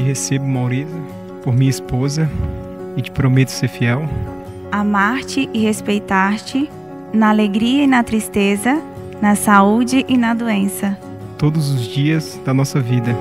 te recebo, Maurisa, por minha esposa e te prometo ser fiel. Amar-te e respeitar-te na alegria e na tristeza, na saúde e na doença. Todos os dias da nossa vida.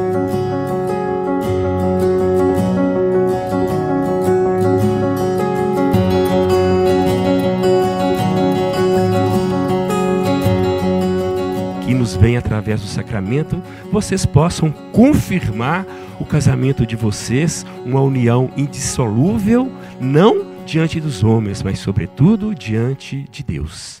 Que nos vem através do sacramento, vocês possam confirmar o casamento de vocês, uma união indissolúvel, não diante dos homens, mas sobretudo diante de Deus.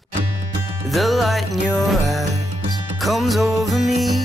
The light in your eyes comes over me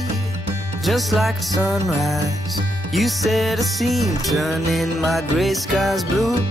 just like a sunrise. You set a scene, turning my gray skies blue,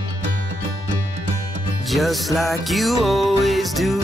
just like you always do.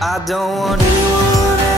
I don't want anyone else,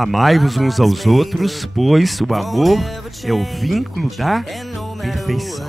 Amai-vos uns aos outros, pois o amor é o vínculo da perfeição.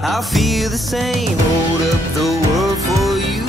I feel the same, hold up the world for you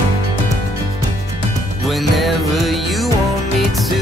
whenever you want me to.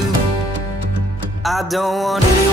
I don't want anyone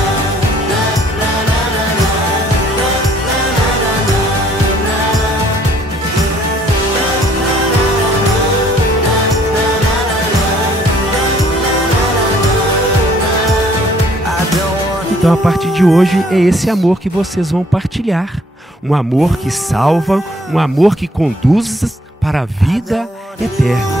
Então, a partir de hoje, é esse amor que vocês vão partilhar. Um amor que salva, um amor que conduz para a vida eterna.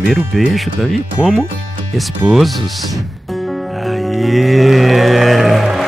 Primeiro beijo daí como esposos. Aê!